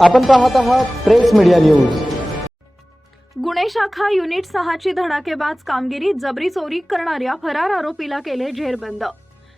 आपण पाहत आहात प्रेस मीडिया न्यूज. गुन्हे शाखा युनिट सहाची धडाकेबाज कामगिरी जबरी चोरी करणाऱ्या फरार आरोपीला केले झेरबंद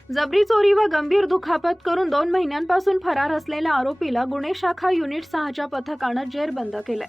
जबरी चोरी व गंभीर दुखापत करून दोन महिन्यांपासून फरार असलेल्या आरोपीला गुन्हे शाखा युनिट सहाच्या पथकानं झेरबंद केलंय.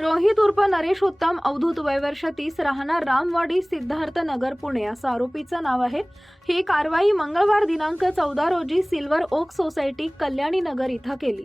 रोहित उर्फ नरेश उत्तम अवधूत वयवर्ष तीस राहणार रामवाडी सिद्धार्थ नगर पुणे. असं आरोपीचं नाव आहे. ही कारवाई मंगळवार दिनांक चौदा रोजी silver oak society Kalyani Nagar इथं केली.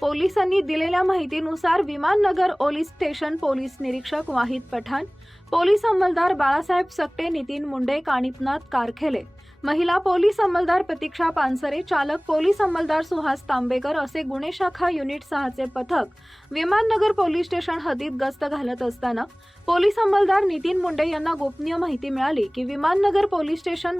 पोलिसांनी दिलेल्या माहितीनुसार विमाननगर पोलीस स्टेशन पोलीस निरीक्षक वाहिद पठाण पोलीस अंमलदार बाळासाहेब सकटे नितीन मुंडे काणिपनाथ कारखेले महिला पोलीस अंमलदार प्रतीक्षा पानसरे चालक पोलीस अंमलदार सुहास तांबेकर असे गुन्हे शाखा युनिट सहाचे पथक विमाननगर पोलीस स्टेशन हद्दीत गस्त घालत असताना पोलीस अंमलदार नितीन मुंडे यांना गोपनीय माहिती मिळाली की विमाननगर पोलीस स्टेशन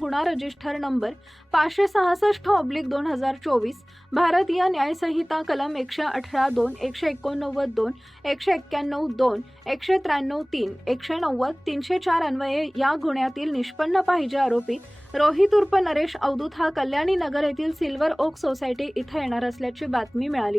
गुन्हा रजिस्टर नंबर पाचशे सहासष्ट ऑब्लिक दोन हजार चोवीस भारतीय न्यायसंहिता कलम एकशे अठरा दोन एकशे एकोणनव्वद दोन एकशे एक्क्याण्णव दोन एकशे त्र्याण्णव तीन एकशे नव्वद तीनशे चार अन्वये या गुन्ह्यातील निष्पन्न पाहिजे आरोपी रोहित उर्फ नरेश अवधूत हा कल्याणी नगर येथील सिल्वर ओक सोसायटी इथं येणार असल्याची बातमी मिळाली.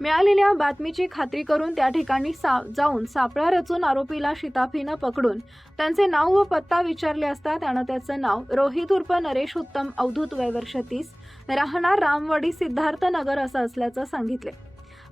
मिळालेल्या बातमीची खात्री करून त्या ठिकाणी सा जाऊन सापळा रचून आरोपीला शिताफीनं पकडून त्यांचे नाव व पत्ता विचारले असता त्यानं त्याचं नाव रोहित उर्फ नरेश उत्तम अवधूत वयवर्ष तीस राहणार रामवाडी सिद्धार्थ नगर असं असल्याचं सांगितले.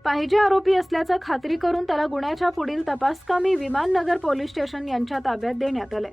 पाहिजे आरोपी असल्याचं खात्री करून त्याला गुन्ह्याच्या पुढील तपासकामी विमाननगर पोलीस स्टेशन यांच्या ताब्यात देण्यात आले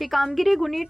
ही कामगिरी गुन्हे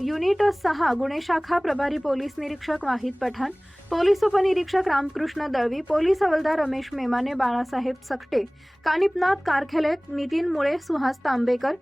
युनिट सहा गुन्हे शाखा प्रभारी पोलीस निरीक्षक वाहिद पठाण पोलीस उपनिरीक्षक रामकृष्ण दळवी पोलीस हवालदार रमेश मेमाने बाळासाहेब सकटे कानिपनाथ कारखेले नितीन मुळे सुहास तांबेकर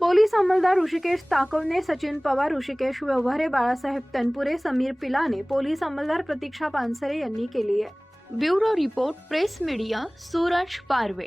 पोलीस अंमलदार ऋषिकेश ताकवणे सचिन पवार ऋषिकेश व्यवहारे बाळासाहेब तनपुरे समीर पिलाने पोलीस अंमलदार प्रतीक्षा पानसरे यांनी केली आहे. Bureau report press media Suraj Parve.